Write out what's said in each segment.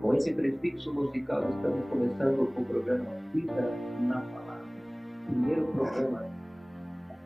Com esse prefixo musical, estamos começando o programa Vida na Palavra. Primeiro programa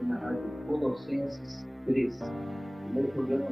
na Rádio Colossenses 3. Primeiro programa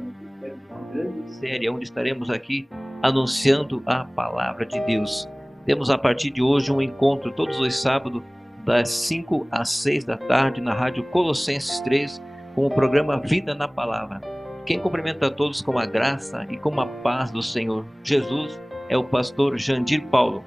uma grande série onde estaremos aqui anunciando a palavra de Deus. Temos a partir de hoje um encontro todos os sábados, das 5 às 6 da tarde, na Rádio Colossenses 3, com o programa Vida na Palavra. Quem cumprimenta a todos com a graça e com a paz do Senhor Jesus é o pastor Jandir Paulo.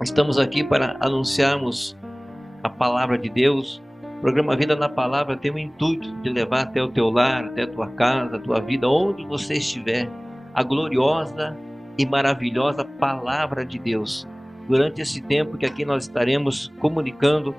Estamos aqui para anunciarmos a palavra de Deus. O programa Vida na Palavra tem o intuito de levar até o teu lar, até a tua casa, a tua vida, onde você estiver, a gloriosa e maravilhosa palavra de Deus. Durante esse tempo que aqui nós estaremos comunicando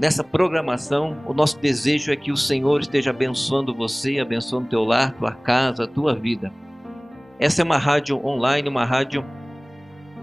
nessa programação, o nosso desejo é que o Senhor esteja abençoando você, abençoando teu lar, tua casa, tua vida. Essa é uma rádio online, uma rádio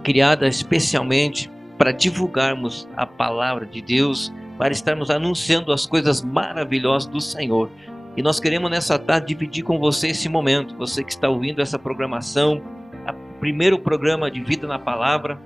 criada especialmente para divulgarmos a palavra de Deus, para estarmos anunciando as coisas maravilhosas do Senhor. E nós queremos nessa tarde dividir com você esse momento, você que está ouvindo essa programação, o primeiro programa de Vida na Palavra.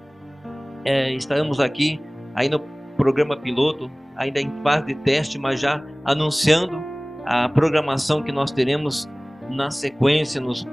É, estamos aqui aí no programa piloto, ainda em fase de teste, mas já anunciando a programação que nós teremos na sequência, nos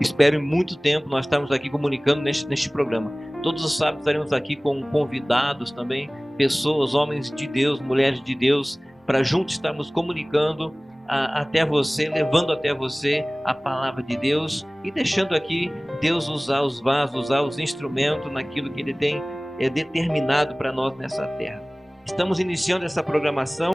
Espero em muito tempo nós estarmos aqui comunicando neste, neste programa. Todos os sábados estaremos aqui com convidados também, pessoas, homens de Deus, mulheres de Deus, para juntos estarmos comunicando a, até você, levando até você a palavra de Deus e deixando aqui Deus usar os vasos, usar os instrumentos naquilo que Ele tem é, determinado para nós nessa terra. Estamos iniciando essa programação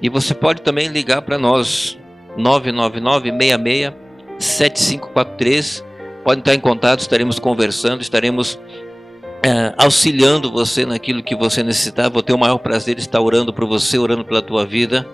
e você pode também ligar para nós 999 66 7543. Pode entrar em contato, estaremos conversando, estaremos é, auxiliando você naquilo que você necessitar. Vou ter o maior prazer de estar orando por você, orando pela tua vida.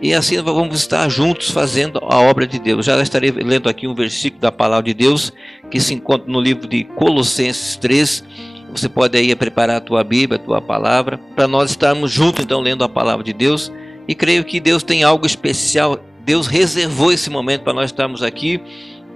E assim vamos estar juntos fazendo a obra de Deus. Já estarei lendo aqui um versículo da palavra de Deus que se encontra no livro de Colossenses 3. Você pode aí preparar a tua Bíblia, a tua palavra, para nós estarmos juntos então lendo a palavra de Deus. E creio que Deus tem algo especial Deus reservou esse momento para nós estarmos aqui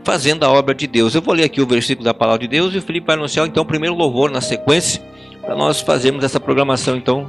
fazendo a obra de Deus. Eu vou ler aqui o versículo da palavra de Deus e o Felipe vai anunciar então o primeiro louvor na sequência para nós fazermos essa programação então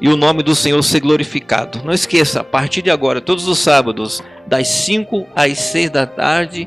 e o nome do Senhor ser glorificado. Não esqueça, a partir de agora, todos os sábados, das 5 às 6 da tarde,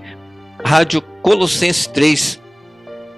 Rádio Colossenses 3,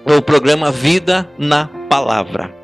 o programa Vida na Palavra.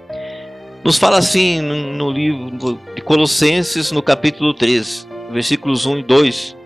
Nos fala assim no, no livro de Colossenses, no capítulo 3, versículos 1 e 2.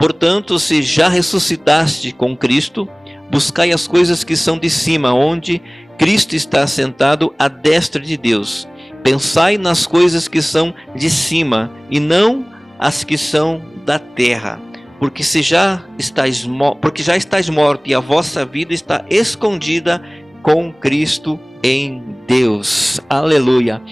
Portanto, se já ressuscitaste com Cristo, buscai as coisas que são de cima, onde Cristo está sentado à destra de Deus. Pensai nas coisas que são de cima e não as que são da terra. Porque se já estáis porque já estáis morto e a vossa vida está escondida com Cristo em Deus. Aleluia.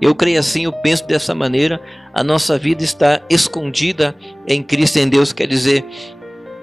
Eu creio assim, eu penso dessa maneira, a nossa vida está escondida em Cristo em Deus, quer dizer,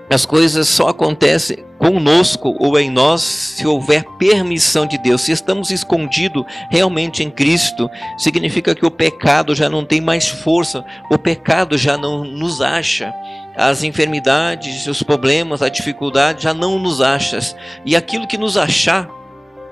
as coisas só acontecem conosco ou em nós se houver permissão de Deus. Se estamos escondidos realmente em Cristo, significa que o pecado já não tem mais força, o pecado já não nos acha. As enfermidades, os problemas, a dificuldade já não nos acham. E aquilo que nos achar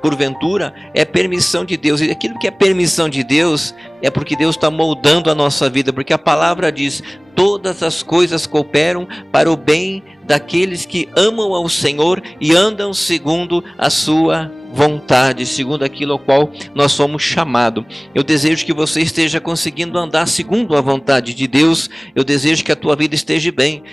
porventura, é permissão de Deus. E aquilo que é permissão de Deus é porque Deus está moldando a nossa vida, porque a palavra diz: todas as coisas cooperam para o bem daqueles que amam ao Senhor e andam segundo a sua vontade, segundo aquilo ao qual nós somos chamados. Eu desejo que você esteja conseguindo andar segundo a vontade de Deus. Eu desejo que a tua vida esteja bem.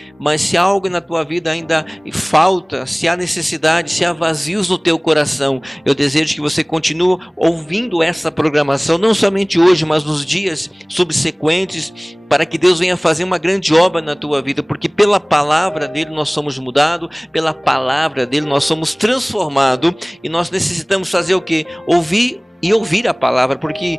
Mas se algo na tua vida ainda falta, se há necessidade, se há vazios no teu coração, eu desejo que você continue ouvindo essa programação, não somente hoje, mas nos dias subsequentes, para que Deus venha fazer uma grande obra na tua vida, porque pela palavra dele nós somos mudados, pela palavra dele nós somos transformados e nós necessitamos fazer o que? Ouvir e ouvir a palavra, porque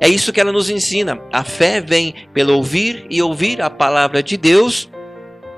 é isso que ela nos ensina. A fé vem pelo ouvir e ouvir a palavra de Deus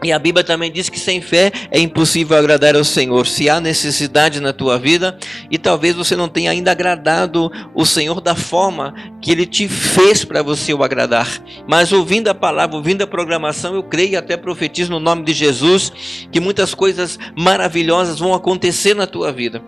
e a Bíblia também diz que sem fé é impossível agradar ao Senhor. Se há necessidade na tua vida e talvez você não tenha ainda agradado o Senhor da forma que Ele te fez para você o agradar, mas ouvindo a palavra, ouvindo a programação, eu creio e até profetizo no nome de Jesus que muitas coisas maravilhosas vão acontecer na tua vida.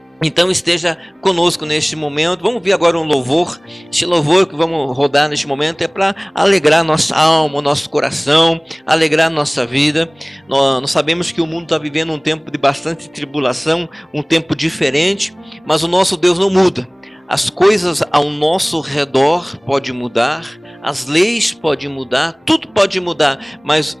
Então esteja conosco neste momento. Vamos ver agora um louvor. Este louvor que vamos rodar neste momento é para alegrar nossa alma, nosso coração, alegrar nossa vida. Nós, nós sabemos que o mundo está vivendo um tempo de bastante tribulação, um tempo diferente, mas o nosso Deus não muda. As coisas ao nosso redor podem mudar, as leis podem mudar, tudo pode mudar, mas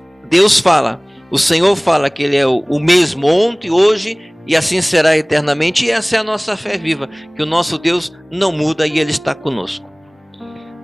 Deus fala, o Senhor fala que Ele é o mesmo ontem, hoje e assim será eternamente. E essa é a nossa fé viva, que o nosso Deus não muda e Ele está conosco.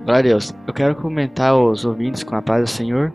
Glória a Deus. Eu quero comentar os ouvintes com a paz do Senhor.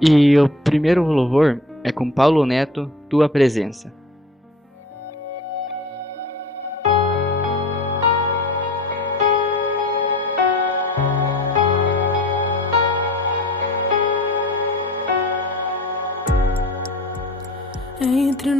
E o primeiro louvor é com Paulo Neto, Tua Presença.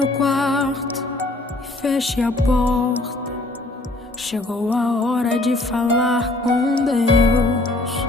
No quarto e feche a porta. Chegou a hora de falar com Deus.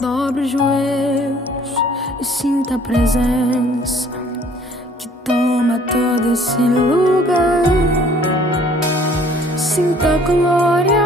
Dobre os joelhos e sinta a presença que toma todo esse lugar. Sinta a glória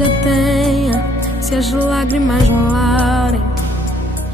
detenha se as lágrimas rolarem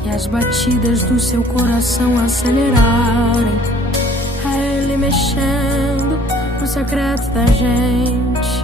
e as batidas do seu coração acelerarem. É Ele mexendo no secreto da gente,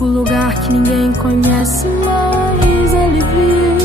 o lugar que ninguém conhece, mas Ele viu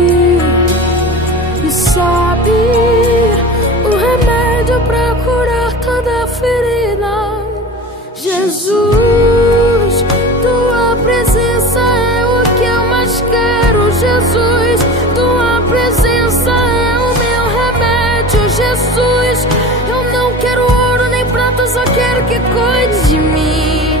Jesus, tua presença é o que eu mais quero. Jesus, tua presença é o meu remédio. Jesus, eu não quero ouro nem prata, só quero que cuide de mim.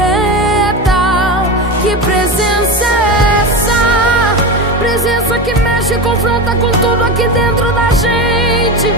Eita, que presença é essa? Presença que mexe e confronta com tudo aqui dentro da gente.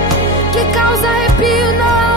Que causa arrepio na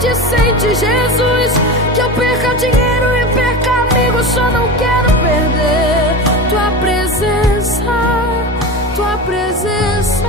e gente sente Jesus. Que eu perca dinheiro e perca amigos, só não quero perder tua presença, tua presença,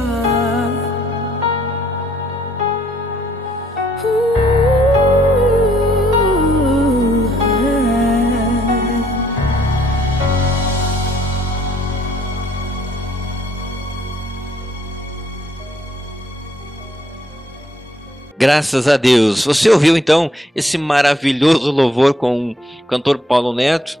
Graças a Deus. Você ouviu então esse maravilhoso louvor com o cantor Paulo Neto?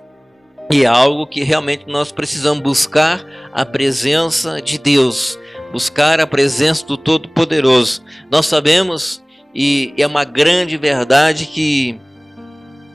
E é algo que realmente nós precisamos buscar a presença de Deus, buscar a presença do Todo-Poderoso. Nós sabemos, e é uma grande verdade, que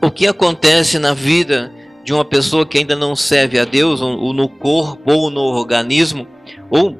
o que acontece na vida de uma pessoa que ainda não serve a Deus, ou no corpo, ou no organismo, ou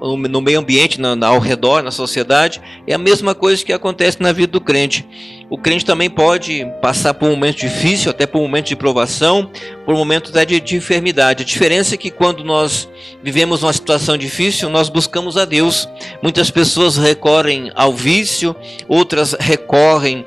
no meio ambiente, na, ao redor, na sociedade, é a mesma coisa que acontece na vida do crente. O crente também pode passar por um momento difícil, até por um momento de provação, por um momento até de, de enfermidade. A diferença é que quando nós vivemos uma situação difícil, nós buscamos a Deus. Muitas pessoas recorrem ao vício, outras recorrem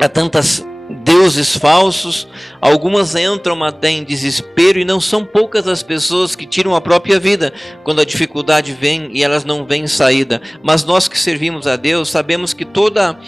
a tantas deuses falsos, algumas entram até em desespero e não são poucas as pessoas que tiram a própria vida quando a dificuldade vem e elas não veem saída. Mas nós que servimos a Deus sabemos que toda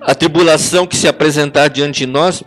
a tribulação que se apresentar diante de nós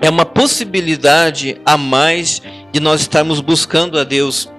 é uma possibilidade a mais de nós estarmos buscando a Deus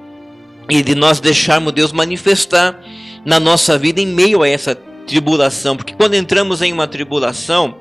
e de nós deixarmos Deus manifestar na nossa vida em meio a essa tribulação, porque quando entramos em uma tribulação,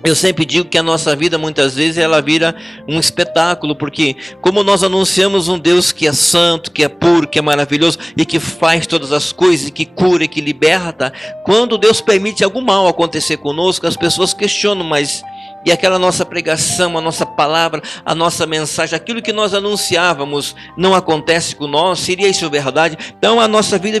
eu sempre digo que a nossa vida muitas vezes ela vira um espetáculo, porque como nós anunciamos um Deus que é santo, que é puro, que é maravilhoso e que faz todas as coisas, que cura e que liberta, quando Deus permite algum mal acontecer conosco, as pessoas questionam, mas e aquela nossa pregação, a nossa palavra, a nossa mensagem, aquilo que nós anunciávamos não acontece com nós, seria isso verdade? Então a nossa vida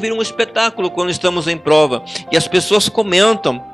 vira um espetáculo quando estamos em prova. E as pessoas comentam,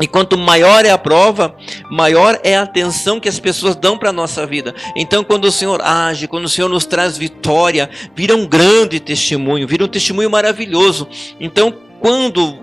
e quanto maior é a prova, maior é a atenção que as pessoas dão para a nossa vida. Então, quando o Senhor age, quando o Senhor nos traz vitória, vira um grande testemunho, vira um testemunho maravilhoso. Então, quando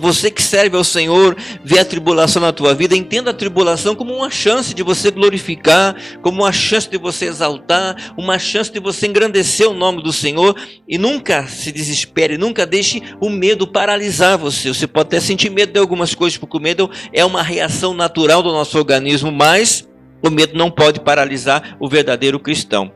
você que serve ao Senhor vê a tribulação na tua vida, entenda a tribulação como uma chance de você glorificar, como uma chance de você exaltar, uma chance de você engrandecer o nome do Senhor e nunca se desespere, nunca deixe o medo paralisar você. Você pode até sentir medo de algumas coisas, porque o medo é uma reação natural do nosso organismo, mas o medo não pode paralisar o verdadeiro cristão.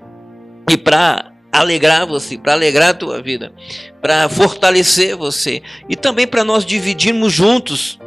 E para alegrar você, para alegrar a tua vida, para fortalecer você e também para nós dividirmos juntos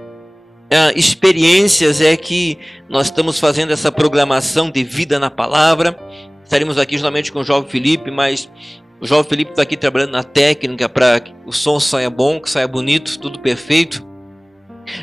uh, experiências. É que nós estamos fazendo essa programação de vida na palavra. Estaremos aqui justamente com o Jovem Felipe, mas o Jovem Felipe está aqui trabalhando na técnica para que o som saia bom, que saia bonito, tudo perfeito.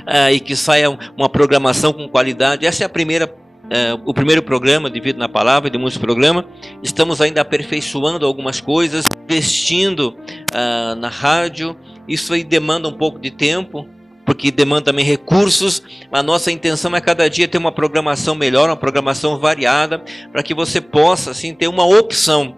Uh, e que saia uma programação com qualidade. Essa é a primeira uh, o primeiro programa de Vida na Palavra, de muitos programas. Estamos ainda aperfeiçoando algumas coisas, investindo uh, na rádio. Isso aí demanda um pouco de tempo, porque demanda também recursos. A nossa intenção é cada dia ter uma programação melhor, uma programação variada, para que você possa assim ter uma opção.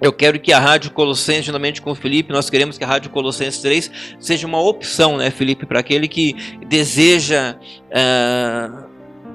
Eu quero que a Rádio Colossenses, juntamente com o Felipe, nós queremos que a Rádio Colossenses 3 seja uma opção, né, Felipe, para aquele que deseja uh,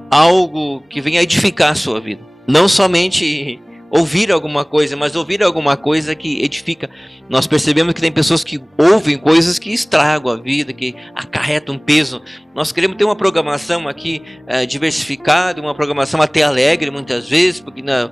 algo que venha edificar a sua vida. Não somente ouvir alguma coisa, mas ouvir alguma coisa que edifica. Nós percebemos que tem pessoas que ouvem coisas que estragam a vida, que acarretam um peso. Nós queremos ter uma programação aqui é, diversificada, uma programação até alegre muitas vezes, porque não,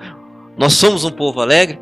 nós somos um povo alegre.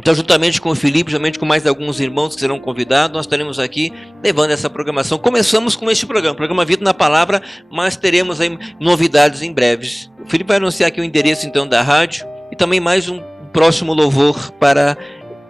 Então, juntamente com o Felipe, juntamente com mais alguns irmãos que serão convidados, nós estaremos aqui levando essa programação. Começamos com este programa, programa Vida na Palavra, mas teremos aí novidades em breves. O Felipe vai anunciar aqui o endereço então da rádio e também mais um próximo louvor para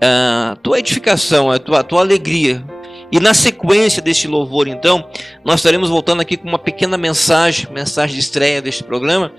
a tua edificação, a tua, a tua alegria. E na sequência deste louvor, então, nós estaremos voltando aqui com uma pequena mensagem, mensagem de estreia deste programa,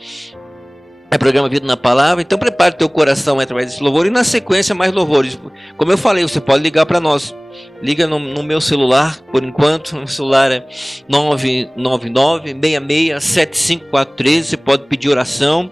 é programa Vida na Palavra, então prepare teu coração através desse louvor e na sequência mais louvores. Como eu falei, você pode ligar para nós. Liga no, no, meu celular, por enquanto, o celular é 999-66-7543. Você pode pedir oração,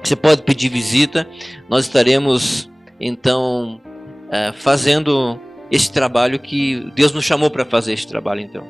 você pode pedir visita. Nós estaremos então é, fazendo esse trabalho que Deus nos chamou para fazer esse trabalho, então.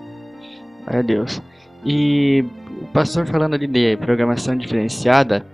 Glória Deus. E o pastor falando ali de programação diferenciada,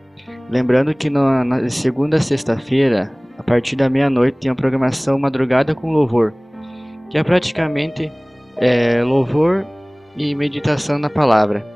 Lembrando que na segunda sexta-feira, a partir da meia-noite, tem a programação Madrugada com Louvor, que é praticamente é, louvor e meditação na palavra.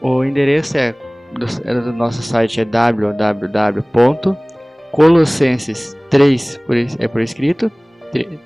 O endereço é do, é do nosso site é www.colossenses3 por, é por escrito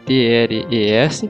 tres.com.br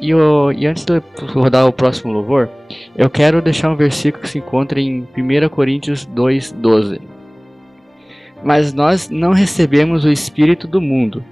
E, o, e antes de rodar o próximo louvor, eu quero deixar um versículo que se encontra em 1 Coríntios 2,12. Mas nós não recebemos o Espírito do mundo,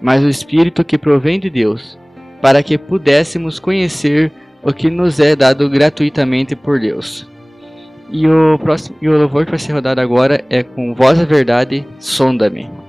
mas o Espírito que provém de Deus, para que pudéssemos conhecer o que nos é dado gratuitamente por Deus. E o próximo e o louvor que vai ser rodado agora é com Voz da Verdade, Sonda-me.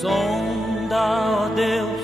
Sonda, ó Deus,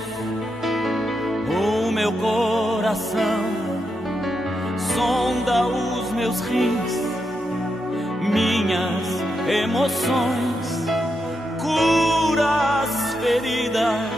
o meu coração, sonda os meus rins, minhas emoções, cura as feridas,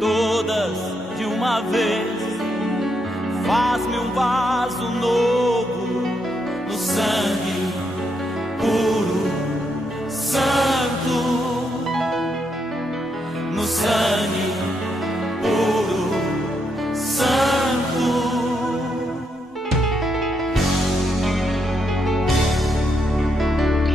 todas de uma vez. Faz-me um vaso novo no sangue puro, santo. insani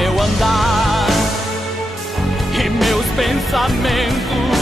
meu andar e meus pensamentos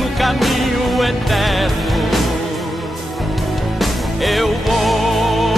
no caminho eterno. Eu vou,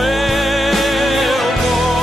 eu vou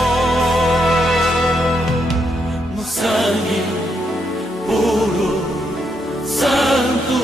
no sangue puro, santo,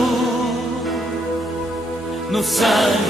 no sangue.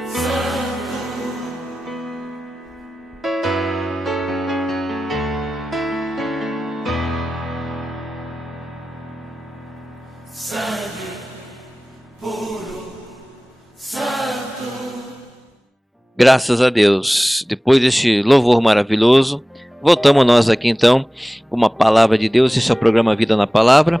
Graças a Deus. Depois deste louvor maravilhoso, voltamos nós aqui então com uma palavra de Deus. Esse é o programa Vida na Palavra.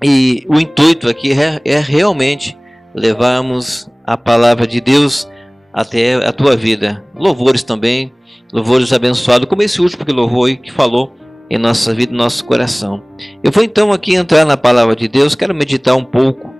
E o intuito aqui é, é realmente levarmos a palavra de Deus até a tua vida. Louvores também, louvores abençoados, como esse último que louvou e que falou em nossa vida, no nosso coração. Eu vou então aqui entrar na palavra de Deus, quero meditar um pouco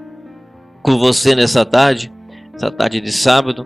com você nessa tarde, essa tarde de sábado.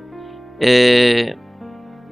É,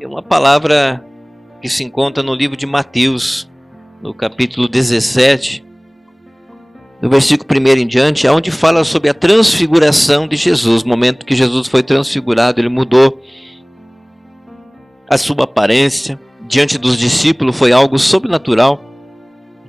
é uma palavra que se encontra no livro de Mateus, no capítulo 17, no versículo 1 em diante, onde fala sobre a transfiguração de Jesus. O momento que Jesus foi transfigurado, ele mudou a sua aparência diante dos discípulos, foi algo sobrenatural.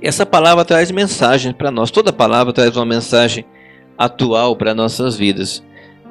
Essa palavra traz mensagem para nós. Toda palavra traz uma mensagem atual para nossas vidas.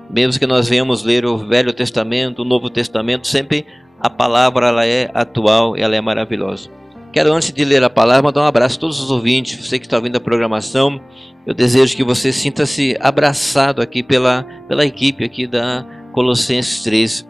Mesmo que nós venhamos ler o Velho Testamento, o Novo Testamento, sempre a palavra ela é atual, ela é maravilhosa. Quero, antes de ler a palavra, mandar um abraço a todos os ouvintes, você que está ouvindo a programação. Eu desejo que você sinta-se abraçado aqui pela, pela equipe aqui da Colossenses 3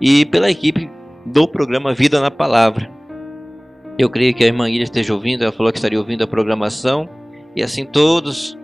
e pela equipe do programa Vida na Palavra. Eu creio que a irmã Ilha esteja ouvindo, ela falou que estaria ouvindo a programação. E assim todos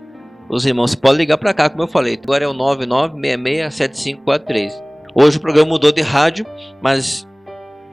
os irmãos, você pode ligar para cá, como eu falei. Agora é o 99667543. Hoje o programa mudou de rádio, mas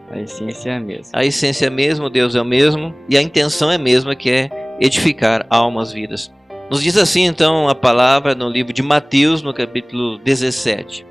a essência é a mesma. A essência é a mesma, Deus é o mesmo e a intenção é a mesma, que é edificar almas, vidas. Nos diz assim então a palavra no livro de Mateus, no capítulo 17.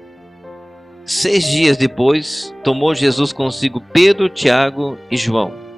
Seis dias depois, tomou Jesus consigo Pedro, Tiago e João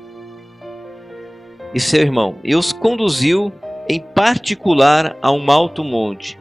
e seu irmão, e os conduziu em particular a um alto monte,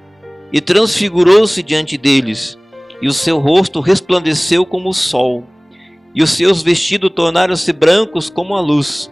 e transfigurou-se diante deles, e o seu rosto resplandeceu como o sol, e os seus vestidos tornaram-se brancos como a luz.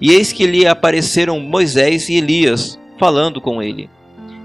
E eis que lhe apareceram Moisés e Elias, falando com ele.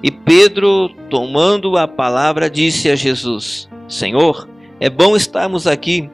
E Pedro, tomando a palavra, disse a Jesus: Senhor, é bom estarmos aqui.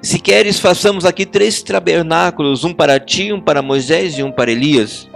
Se queres, façamos aqui três tabernáculos: um para ti, um para Moisés e um para Elias.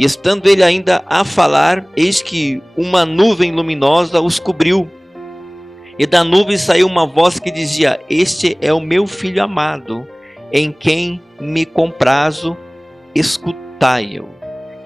E estando ele ainda a falar, eis que uma nuvem luminosa os cobriu e da nuvem saiu uma voz que dizia: Este é o meu filho amado, em quem me comprazo, escutai-o.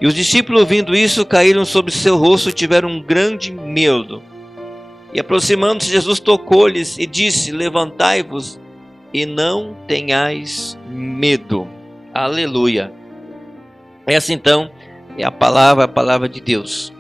E os discípulos, ouvindo isso, caíram sobre seu rosto e tiveram um grande medo. E aproximando-se, Jesus tocou-lhes e disse: Levantai-vos e não tenhais medo. Aleluia. Essa então é a palavra, a palavra de Deus.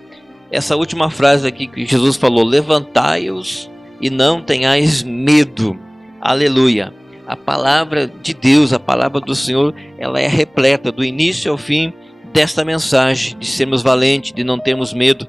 Essa última frase aqui que Jesus falou: Levantai-os e não tenhais medo. Aleluia. A palavra de Deus, a palavra do Senhor, ela é repleta do início ao fim desta mensagem de sermos valentes, de não termos medo.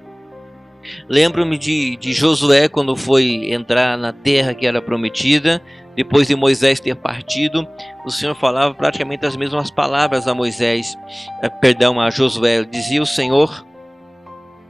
Lembro-me de, de Josué quando foi entrar na terra que era prometida, depois de Moisés ter partido, o Senhor falava praticamente as mesmas palavras a Moisés, eh, perdão, a Josué. Dizia o Senhor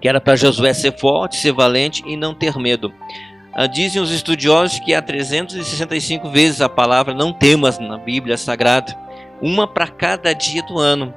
que era para Josué ser forte, ser valente e não ter medo. Ah, dizem os estudiosos que há 365 vezes a palavra não temas na Bíblia Sagrada, uma para cada dia do ano,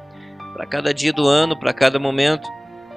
para cada dia do ano, para cada momento,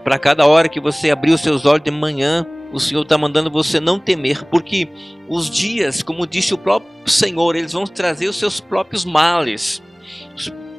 para cada hora que você abrir os seus olhos de manhã, o Senhor está mandando você não temer, porque os dias, como disse o próprio Senhor, eles vão trazer os seus próprios males.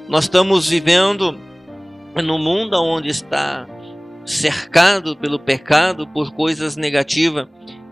Nós estamos vivendo no mundo onde está cercado pelo pecado, por coisas negativas.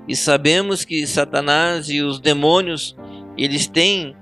E sabemos que Satanás e os demônios, eles têm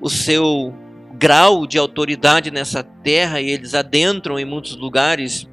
o seu grau de autoridade nessa terra e eles adentram em muitos lugares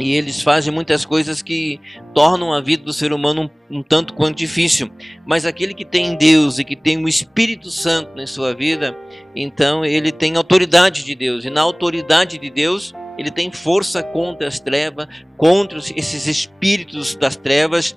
e eles fazem muitas coisas que tornam a vida do ser humano um, um, tanto quanto difícil. Mas aquele que tem Deus e que tem o Espírito Santo na sua vida, então ele tem autoridade de Deus. E na autoridade de Deus, ele tem força contra as trevas, contra esses espíritos das trevas.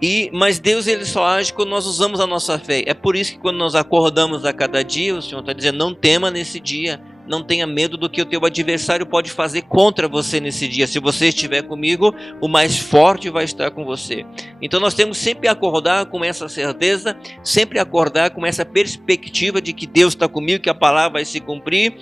E, mas Deus ele só age quando nós usamos a nossa fé. É por isso que quando nós acordamos a cada dia, o Senhor está dizendo: não tema nesse dia, não tenha medo do que o teu adversário pode fazer contra você nesse dia. Se você estiver comigo, o mais forte vai estar com você. Então nós temos sempre acordar com essa certeza, sempre acordar com essa perspectiva de que Deus está comigo, que a palavra vai se cumprir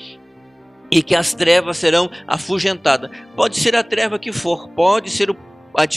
e que as trevas serão afugentadas. Pode ser a treva que for, pode ser o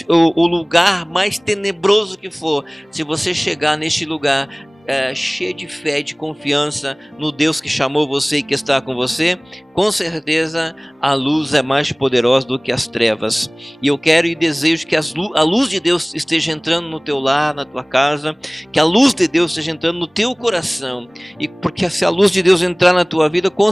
o, lugar mais tenebroso que for, se você chegar neste lugar, é, cheia de fé, de confiança no Deus que chamou você e que está com você, com certeza a luz é mais poderosa do que as trevas. E eu quero e desejo que a luz de Deus esteja entrando no teu lar, na tua casa, que a luz de Deus esteja entrando no teu coração. E porque se a luz de Deus entrar na tua vida, com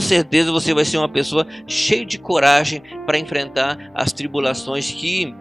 certeza você vai ser uma pessoa cheia de coragem para enfrentar as tribulações que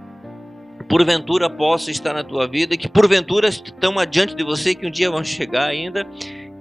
porventura possa estar na tua vida, que porventura estão adiante de você, que um dia vão chegar ainda,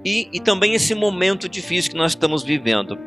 e, e também esse momento difícil que nós estamos vivendo.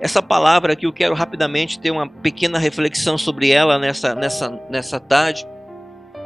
Essa palavra aqui eu quero rapidamente ter uma pequena reflexão sobre ela nessa, nessa, nessa tarde.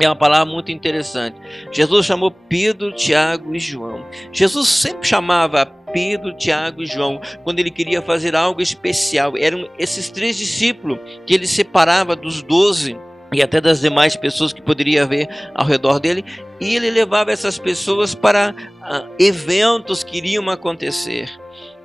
É uma palavra muito interessante. Jesus chamou Pedro, Tiago e João. Jesus sempre chamava Pedro, Tiago e João quando ele queria fazer algo especial. Eram esses três discípulos que ele separava dos doze e até das demais pessoas que poderia haver ao redor dele, e ele levava essas pessoas para uh, eventos que iriam acontecer.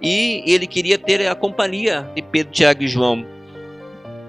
E ele queria ter a companhia de Pedro, Tiago e João.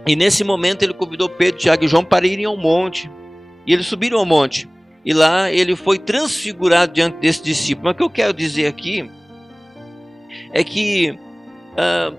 E nesse momento ele convidou Pedro, Tiago e João para irem ao monte. E eles subiram ao monte. E lá ele foi transfigurado diante desse discípulo. Mas o que eu quero dizer aqui é que uh,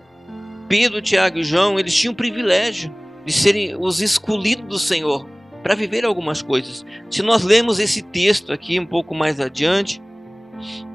Pedro, Tiago e João, eles tinham privilégio de serem os escolhidos do Senhor para viver algumas coisas. Se nós lemos esse texto aqui um pouco mais adiante,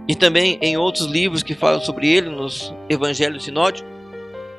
e também em outros livros que falam sobre ele, nos evangelhos sinóticos,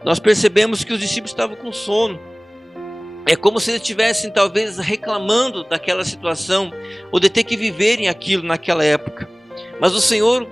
nós percebemos que os discípulos estavam com sono. É como se eles estivessem talvez reclamando daquela situação, ou de ter que viverem aquilo naquela época. Mas o Senhor,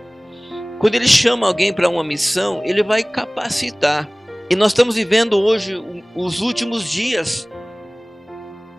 quando Ele chama alguém para uma missão, Ele vai capacitar. E nós estamos vivendo hoje os últimos dias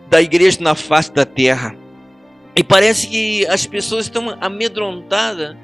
da igreja na face da terra. E parece que as pessoas estão amedrontadas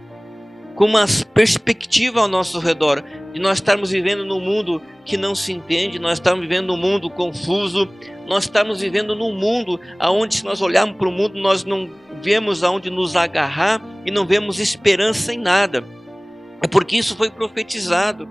com uma perspectiva ao nosso redor de nós estarmos vivendo num mundo que não se entende, nós estamos vivendo num mundo confuso, nós estamos vivendo num mundo aonde se nós olharmos para o mundo nós não vemos aonde nos agarrar e não vemos esperança em nada. É porque isso foi profetizado.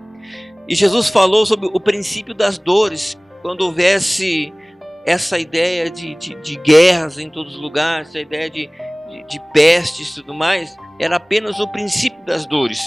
E Jesus falou sobre o princípio das dores, quando houvesse essa ideia de, de, de guerras em todos os lugares, essa ideia de, de, de pestes e tudo mais, era apenas o princípio das dores.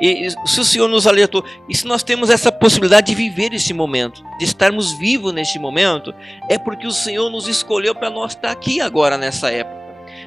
E se o Senhor nos alertou, e se nós temos essa possibilidade de viver esse momento, de estarmos vivos neste momento, é porque o Senhor nos escolheu para nós estar aqui agora nessa época.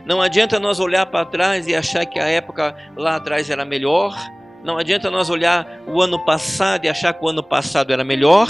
Não adianta nós olhar para trás e achar que a época lá atrás era melhor, não adianta nós olhar o ano passado e achar que o ano passado era melhor.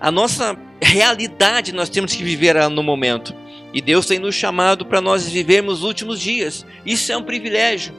A nossa realidade nós temos que viver no momento. E Deus tem nos chamado para nós vivermos os últimos dias. Isso é um privilégio.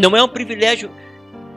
Não é um privilégio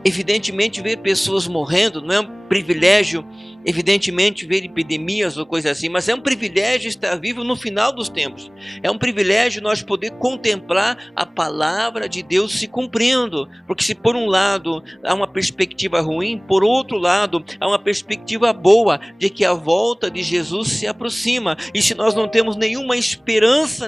evidentemente ver pessoas morrendo não é um privilégio, evidentemente ver epidemias ou coisa assim, mas é um privilégio estar vivo no final dos tempos. É um privilégio nós poder contemplar a palavra de Deus se cumprindo, porque se por um lado há uma perspectiva ruim, por outro lado há uma perspectiva boa de que a volta de Jesus se aproxima. E se nós não temos nenhuma esperança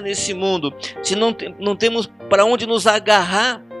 nesse mundo, se não, não temos para onde nos agarrar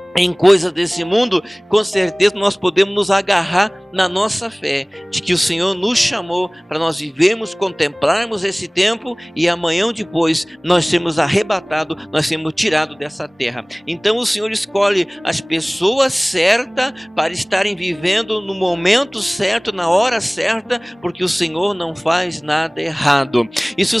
em coisas desse mundo, com certeza nós podemos nos agarrar na nossa fé, de que o Senhor nos chamou para nós vivermos, contemplarmos esse tempo e amanhã depois nós sermos arrebatados, nós sermos tirados dessa terra. Então o Senhor escolhe as pessoas certas para estarem vivendo no momento certo, na hora certa, porque o Senhor não faz nada errado. E se o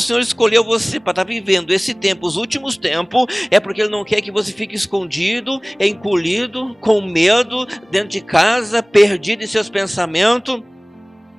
Senhor escolheu você para estar vivendo esse tempo, os últimos tempos, é porque Ele não quer que você fique escondido em encolhido, com medo, dentro de casa, perdido em seus pensamentos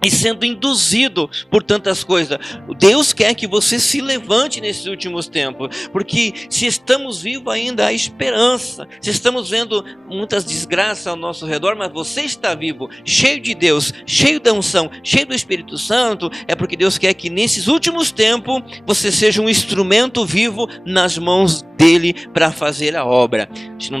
e sendo induzido por tantas coisas. Deus quer que você se levante nesses últimos tempos, porque se estamos vivos ainda há esperança. Se estamos vendo muitas desgraças ao nosso redor, mas você está vivo, cheio de Deus, cheio da unção, cheio do Espírito Santo, é porque Deus quer que nesses últimos tempos você seja um instrumento vivo nas mãos dele para fazer a obra. Se não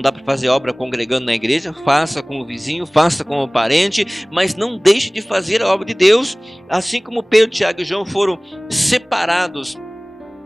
dá para fazer obra congregando na igreja, faça com o vizinho, faça com o parente, mas não deixe de fazer a obra de Deus, assim como Pedro, Tiago e João foram separados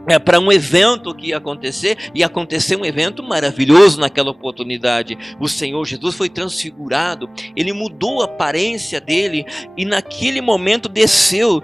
é, para um evento que ia acontecer, e aconteceu um evento maravilhoso naquela oportunidade. O Senhor Jesus foi transfigurado, ele mudou a aparência dele, e naquele momento desceu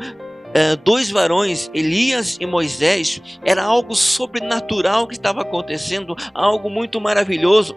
Uh, dois varões, Elias e Moisés, era algo sobrenatural que estava acontecendo, algo muito maravilhoso.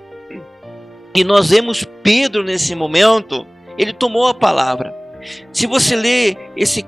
E nós vemos Pedro nesse momento, ele tomou a palavra. Se você ler esse,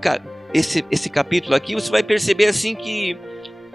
esse, esse capítulo aqui, você vai perceber assim que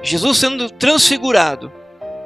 Jesus sendo transfigurado,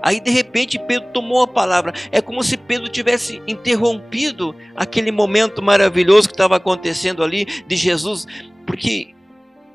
Aí de repente Pedro tomou a palavra. É como se Pedro tivesse interrompido aquele momento maravilhoso que estava acontecendo ali de Jesus, porque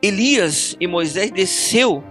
Elias e Moisés desceu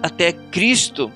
até Cristo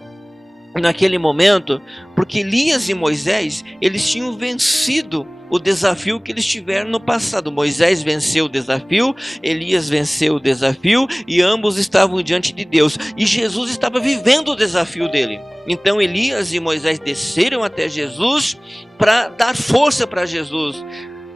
naquele momento, porque Elias e Moisés, eles tinham vencido o desafio que eles tiveram no passado. Moisés venceu o desafio, Elias venceu o desafio e ambos estavam diante de Deus. E Jesus estava vivendo o desafio dele. Então Elias e Moisés desceram até Jesus para dar força para Jesus.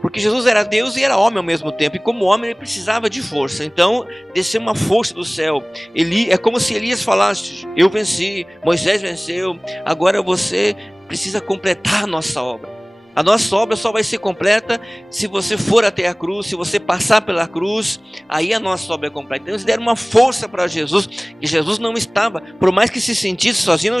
Porque Jesus era Deus e era homem ao mesmo tempo, e como homem ele precisava de força. Então, desceu uma força do céu. Eli, é como se Elias falasse: Eu venci, Moisés venceu, agora você precisa completar a nossa obra. A nossa obra só vai ser completa se você for até a cruz, se você passar pela cruz, aí a nossa obra é completa. Então eles deram uma força para Jesus, que Jesus não estava, por mais que se sentisse sozinho, não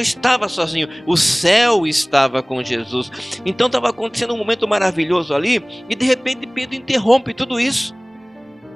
estava sozinho. O céu estava com Jesus. Então estava acontecendo um momento maravilhoso ali, e de repente Pedro interrompe tudo isso.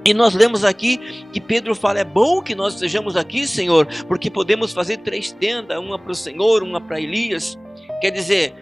E nós lemos aqui que Pedro fala: é bom que nós estejamos aqui, Senhor, porque podemos fazer três tendas, uma para o Senhor, uma para Elias. Quer dizer,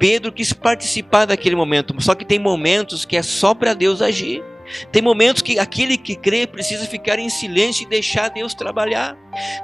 Pedro quis participar daquele momento, só que tem momentos que é só para Deus agir. Tem momentos que aquele que crê precisa ficar em silêncio e deixar Deus trabalhar.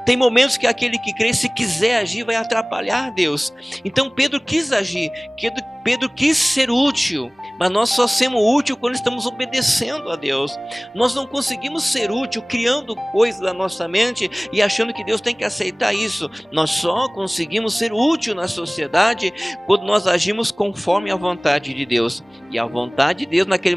Tem momentos que aquele que crê, se quiser agir, vai atrapalhar Deus. Então Pedro quis agir, Pedro, Pedro quis ser útil. Mas nós só somos úteis quando estamos obedecendo a Deus. Nós não conseguimos ser útil criando coisas na nossa mente e achando que Deus tem que aceitar isso. Nós só conseguimos ser útil na sociedade quando nós agimos conforme a vontade de Deus. E a vontade de Deus naquele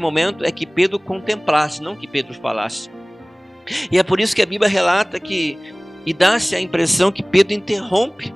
momento é que Pedro contemplasse, não que Pedro falasse. E é por isso que a Bíblia relata que e dá-se a impressão que Pedro interrompe.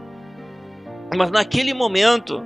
Mas naquele momento,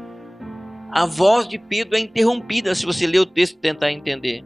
a voz de Pedro é interrompida se você ler o texto e tentar entender.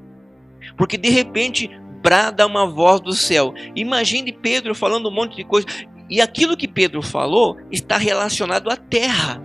Porque de repente brada uma voz do céu. Imagine Pedro falando um monte de coisa. E aquilo que Pedro falou está relacionado à terra.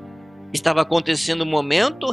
Estava acontecendo um momento,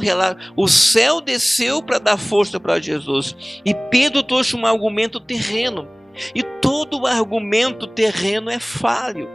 o céu desceu para dar força para Jesus. E Pedro trouxe um argumento terreno. E todo argumento terreno é falho.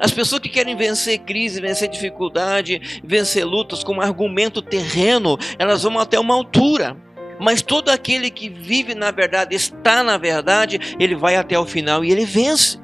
As pessoas que querem vencer crise, vencer dificuldade, vencer lutas com um argumento terreno, elas vão até uma altura. Mas todo aquele que vive na verdade, está na verdade, ele vai até o final e ele vence.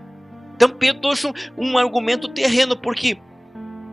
Então Pedro trouxe um, um argumento terreno, porque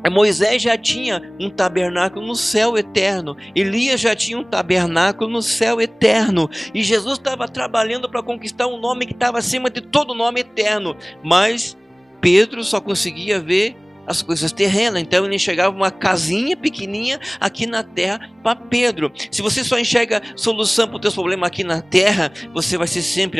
Moisés já tinha um tabernáculo no céu eterno, Elias já tinha um tabernáculo no céu eterno, e Jesus estava trabalhando para conquistar um nome que estava acima de todo nome eterno, mas Pedro só conseguia ver as coisas terrenas. Então ele enxergava uma casinha pequenininha aqui na terra para Pedro. Se você só enxerga solução para os teus problemas aqui na terra, você vai ser sempre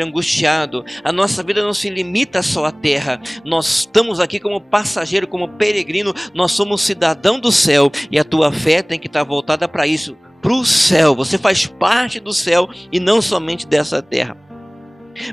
angustiado. A nossa vida não se limita só à terra. Nós estamos aqui como passageiro, como peregrino. Nós somos cidadão do céu e a tua fé tem que estar voltada para isso, para o céu. Você faz parte do céu e não somente dessa terra.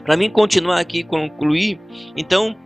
Para mim continuar aqui e concluir, então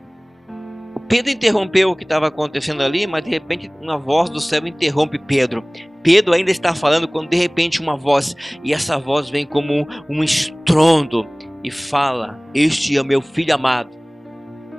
Pedro interrompeu o que estava acontecendo ali, mas de repente uma voz do céu interrompe Pedro. Pedro ainda está falando quando de repente uma voz, e essa voz vem como um, estrondo e fala: Este é meu filho amado.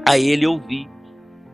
A ele ouvi.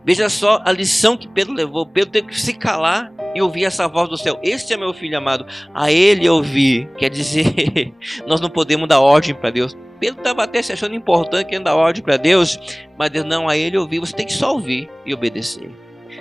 Veja só a lição que Pedro levou. Pedro teve que se calar e ouvir essa voz do céu. Este é meu filho amado. A ele ouvi. Quer dizer, nós não podemos dar ordem para Deus. Pedro estava até se achando importante, querendo dar ordem para Deus, mas Deus não a ele ouvir. Você tem que só ouvir e obedecer.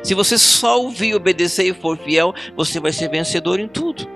Se você só ouvir, obedecer e for fiel, você vai ser vencedor em tudo.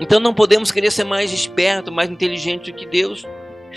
Então não podemos querer ser mais esperto, mais inteligente do que Deus.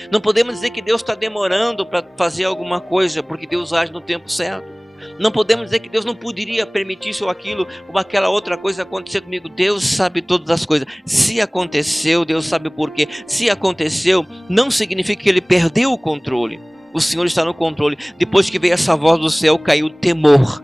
Não podemos dizer que Deus está demorando para fazer alguma coisa, porque Deus age no tempo certo. Não podemos dizer que Deus não poderia permitir isso ou aquilo ou aquela outra coisa acontecer comigo. Deus sabe todas as coisas. Se aconteceu, Deus sabe o porquê. Se aconteceu, não significa que ele perdeu o controle. O Senhor está no controle. Depois que veio essa voz do céu, caiu o temor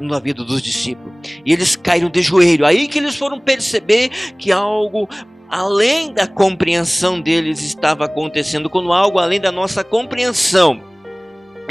na vida dos discípulos. E eles caíram de joelho. Aí que eles foram perceber que algo além da compreensão deles estava acontecendo, quando algo além da nossa compreensão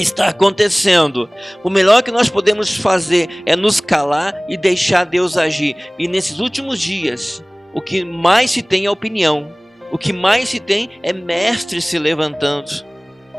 está acontecendo. O melhor que nós podemos fazer é nos calar e deixar Deus agir. E nesses últimos dias, o que mais se tem é opinião. O que mais se tem é mestres se levantando.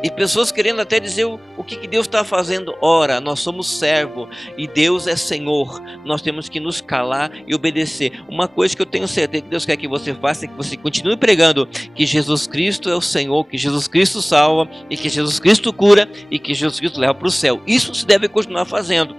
E pessoas querendo até dizer o, que, que Deus está fazendo. Ora, nós somos servo e Deus é Senhor. Nós temos que nos calar e obedecer. Uma coisa que eu tenho certeza que Deus quer que você faça é que você continue pregando que Jesus Cristo é o Senhor, que Jesus Cristo salva e que Jesus Cristo cura e que Jesus Cristo leva para o céu. Isso se deve continuar fazendo.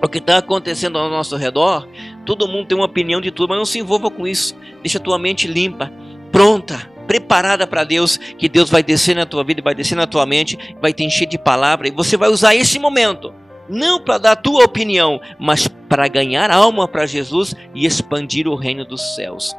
O que está acontecendo ao nosso redor, todo mundo tem uma opinião de tudo, mas não se envolva com isso. Deixa a tua mente limpa, pronta preparada para Deus, que Deus vai descer na tua vida, vai descer na tua mente, vai te encher de palavra e você vai usar esse momento não para dar a tua opinião, mas para ganhar alma para Jesus e expandir o reino dos céus.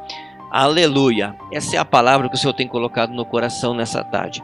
Aleluia. Essa é a palavra que o Senhor tem colocado no coração nessa tarde.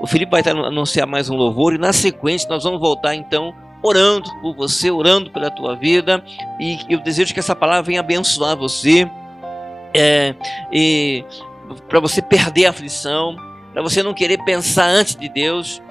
O Felipe vai anunciar mais um louvor e na sequência nós vamos voltar então orando por você, orando pela tua vida e eu desejo que essa palavra venha abençoar você. É, e para você perder a aflição, para você não querer pensar antes de Deus.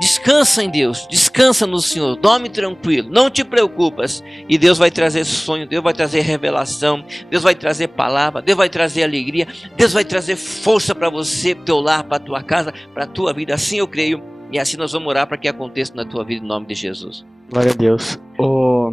Descansa em Deus, descansa no Senhor, dorme tranquilo, não te preocupas. E Deus vai trazer sonho, Deus vai trazer revelação, Deus vai trazer palavra, Deus vai trazer alegria, Deus vai trazer força para você, teu lar, para tua casa, para tua vida. Assim eu creio e assim nós vamos orar para que aconteça na tua vida em nome de Jesus. Glória a Deus. O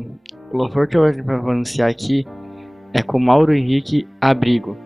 louvor que eu vou anunciar aqui é com Mauro Henrique Abrigo.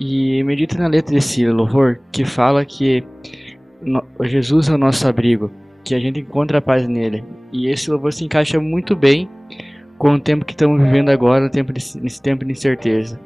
E medita na letra desse louvor que fala que Jesus é o nosso abrigo, que a gente encontra a paz nele. E esse louvor se encaixa muito bem com o tempo que estamos vivendo agora, tempo de, nesse tempo de incerteza.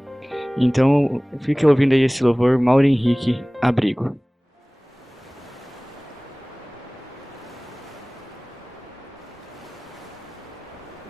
Então, fique ouvindo aí esse louvor, Mauro Henrique Abrigo.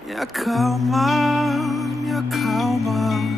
Me acalma, me acalma,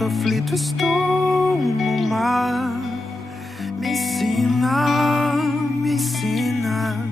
enquanto aflito estou no mar. Me ensina, me ensina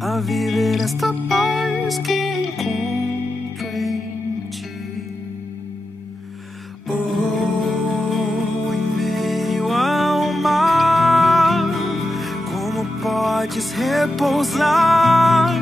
a viver esta paz que encontro em ti. Oh, em meio ao mar, como podes repousar?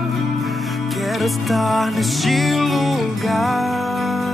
Quero estar neste lugar.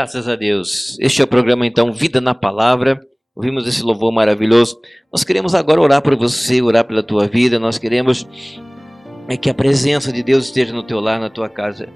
Graças a Deus. Este é o programa, então, Vida na Palavra. Ouvimos esse louvor maravilhoso. Nós queremos agora orar por você, orar pela tua vida. Nós queremos é que a presença de Deus esteja no teu lar, na tua casa.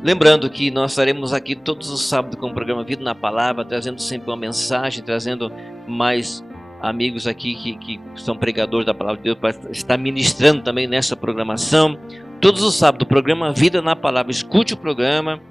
Lembrando que nós estaremos aqui todos os sábados com o programa Vida na Palavra, trazendo sempre uma mensagem, trazendo mais amigos aqui que, que são pregadores da palavra de Deus para estar ministrando também nessa programação. Todos os sábados, o programa Vida na Palavra. Escute o programa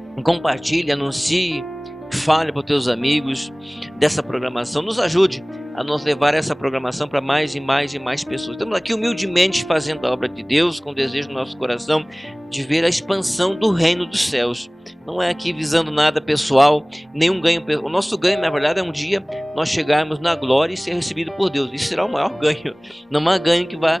compartilhe, anuncie, fale para os teus amigos dessa programação. Nos ajude a nos levar essa programação para mais e mais e mais pessoas. Estamos aqui humildemente fazendo a obra de Deus, com desejo no nosso coração de ver a expansão do reino dos céus. Não é aqui visando nada pessoal, nenhum ganho. O nosso ganho, na verdade, é um dia nós chegarmos na glória e ser recebido por Deus. Isso será o maior ganho. Não há ganho que vá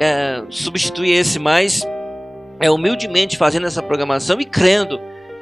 é, substituir esse, mas é humildemente fazendo essa programação e crendo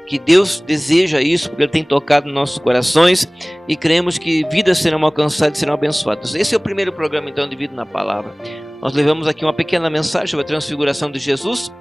que Deus deseja isso, porque Ele tem tocado nos nossos corações e cremos que vidas serão alcançadas e serão abençoadas. Esse é o primeiro programa, então, de Vida na Palavra. Nós levamos aqui uma pequena mensagem sobre a transfiguração de Jesus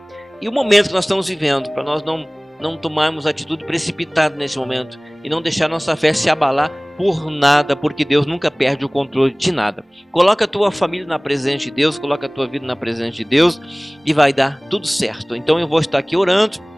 e o momento que nós estamos vivendo, para nós não, não tomarmos atitude precipitada nesse momento e não deixar nossa fé se abalar por nada, porque Deus nunca perde o controle de nada. Coloca a tua família na presença de Deus, coloca a tua vida na presença de Deus e vai dar tudo certo. Então eu vou estar aqui orando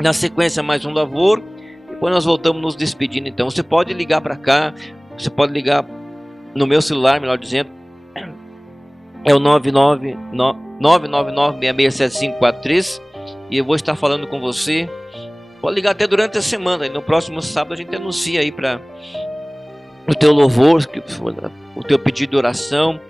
na sequência, mais um louvor. Depois nós voltamos nos despedindo. Então, você pode ligar para cá. Você pode ligar no meu celular, melhor dizendo. É o 999-667543. E eu vou estar falando com você. Pode ligar até durante a semana. E no próximo sábado a gente anuncia aí para o teu louvor, o teu pedido de oração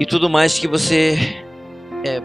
e tudo mais que você é,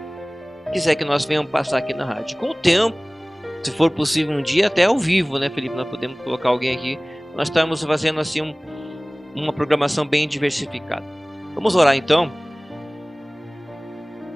quiser que nós venhamos passar aqui na rádio. Com o tempo, se for possível um dia, até ao vivo, né, Felipe? Nós podemos colocar alguém aqui. Nós estamos fazendo assim um, uma programação bem diversificada. Vamos orar então.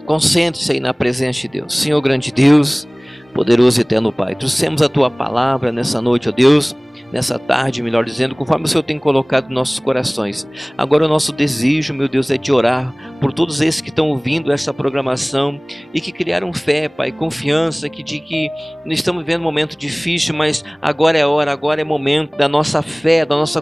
Concentre-se aí na presença de Deus. Senhor grande Deus, poderoso e eterno Pai, trouxemos a tua palavra nessa noite, ó Deus nessa tarde, melhor dizendo, conforme o Senhor tem colocado nossos corações. Agora o nosso desejo, meu Deus, é de orar por todos esses que estão ouvindo essa programação e que criaram fé, Pai, confiança, que de que estamos vivendo um momento difícil, mas agora é hora, agora é momento da nossa fé, da nossa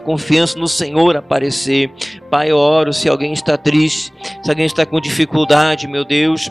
confiança no Senhor aparecer. Pai, eu oro se alguém está triste, se alguém está com dificuldade, meu Deus,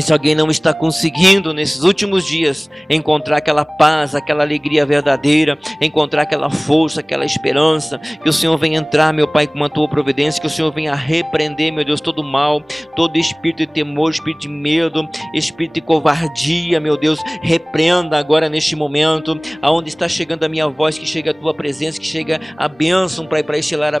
se alguém não está conseguindo nesses últimos dias encontrar aquela paz, aquela alegria verdadeira, encontrar aquela força, aquela esperança, que o Senhor venha entrar, meu Pai, com a tua providência, que o Senhor venha repreender, meu Deus, todo mal, todo espírito de temor, espírito de medo, espírito de covardia, meu Deus, repreenda agora neste momento, aonde está chegando a minha voz, que chega a tua presença, que chega a bênção para para este lar, a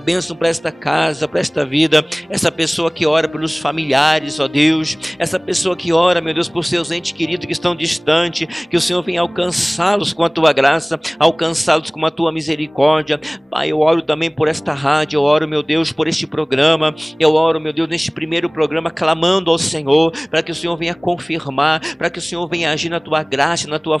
bênção para esta casa, para esta vida, essa pessoa que ora pelos familiares, ó Deus, essa pessoa que que ora, meu Deus, por seus entes queridos que estão distantes, que o Senhor venha alcançá-los com a tua graça, alcançá-los com a tua misericórdia. Pai, eu oro também por esta rádio, eu oro, meu Deus, por este programa, eu oro, meu Deus, neste primeiro programa, clamando ao Senhor, para que o Senhor venha confirmar, para que o Senhor venha agir na tua graça, na tua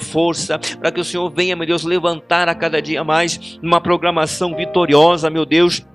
força, para que o Senhor venha, meu Deus, levantar a cada dia mais uma programação vitoriosa, meu Deus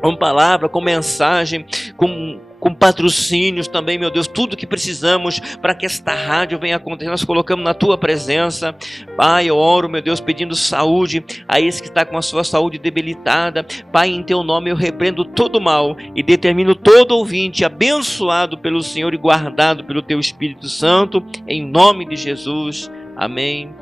com palavra, com mensagem, com com patrocínios também, meu Deus, tudo que precisamos para que esta rádio venha acontecer, nós colocamos na tua presença. Pai, eu oro, meu Deus, pedindo saúde a esse que está com a sua saúde debilitada. Pai, em teu nome eu repreendo todo mal e determino todo ouvinte abençoado pelo Senhor e guardado pelo teu Espírito Santo, em nome de Jesus. Amém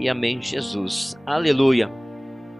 e amém, Jesus. Aleluia.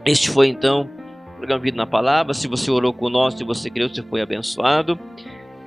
Este foi então o programa Vida na Palavra. Se você orou nós, se você creu, você foi abençoado.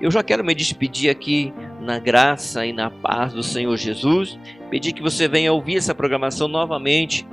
Eu já quero me despedir aqui na graça e na paz do Senhor Jesus. Pedir que você venha ouvir essa programação novamente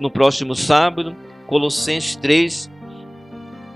no próximo sábado, Colossenses 3,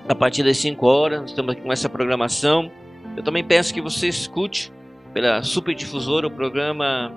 a partir das 5 horas. Estamos aqui com essa programação. Eu também peço que você escute pela superdifusora o programa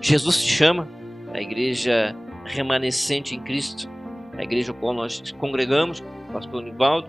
Jesus te chama, a igreja remanescente em Cristo, a igreja com qual nós congregamos, pastor Nivaldo,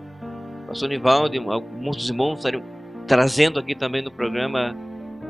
pastor Nivaldo e muitos irmãos estariam trazendo aqui também no programa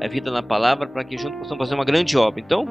a Vida na Palavra, para que juntos possamos fazer uma grande obra. Então,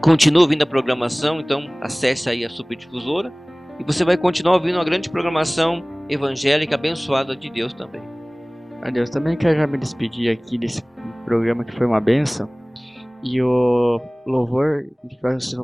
continue ouvindo a programação, então acesse aí a Superdifusora e você vai continuar ouvindo uma grande programação evangélica abençoada de Deus também. Adeus, também quero já me despedir aqui desse programa que foi uma benção. E o louvor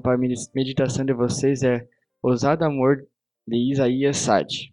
para a meditação de vocês é Ousado Amor de Isaías Sade.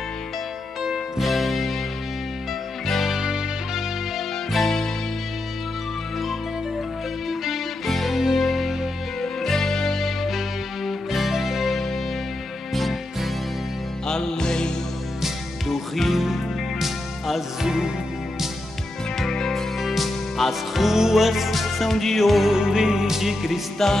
ouro e de cristais.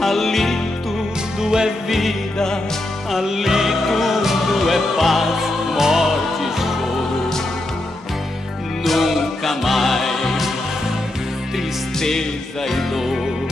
Ali tudo é vida, ali tudo é paz, morte e choro. Nunca mais tristeza e dor,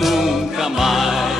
nunca mais.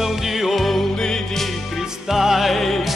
são de ouro e de cristais.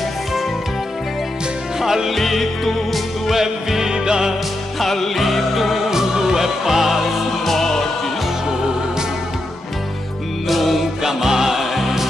Ali tudo é vida, ali tudo é paz, morte e choro. Nunca mais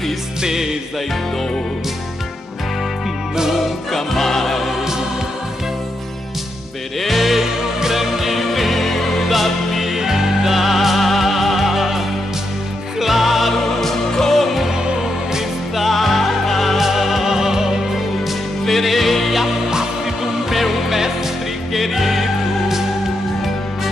tristeza e dor, nunca mais.